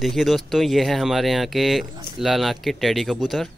देखिए दोस्तों, ये है हमारे यहाँ के लाल आँख के टेडी कबूतर।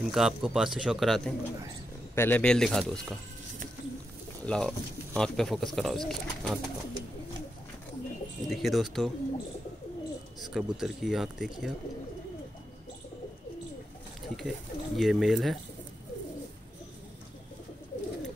इनका आपको पास से शौक कराते हैं। पहले बेल दिखा दो उसका। लाओ, आँख पे फोकस कराओ उसकी आँख पर देखिए दोस्तों, इस कबूतर की आँख देखिए आप। ठीक है, ये मेल है।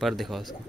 पर दिखाओ उसको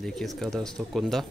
देखिए इसका दोस्तों, कुंदा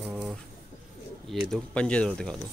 और ये दो, पंजे दो दिखा दो।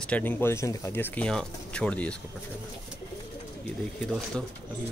स्टैंडिंग पोजीशन दिखा दी, इसकी यहाँ छोड़ दी इसको पटरे ये देखिए दोस्तों, अभी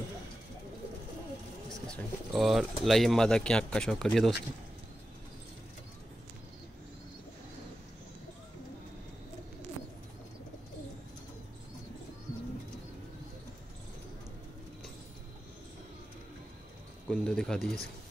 और लाइए मादा की आँख का शौक करिए दोस्तों? कुंदा दिखा दिए इसकी।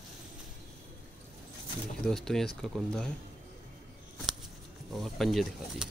देखिए दोस्तों, ये इसका कुंदा है और पंजे दिखा दिए।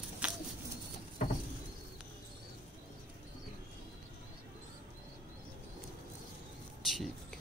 ठीक।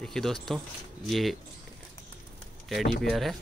देखिए दोस्तों, ये टेडी बेयर है।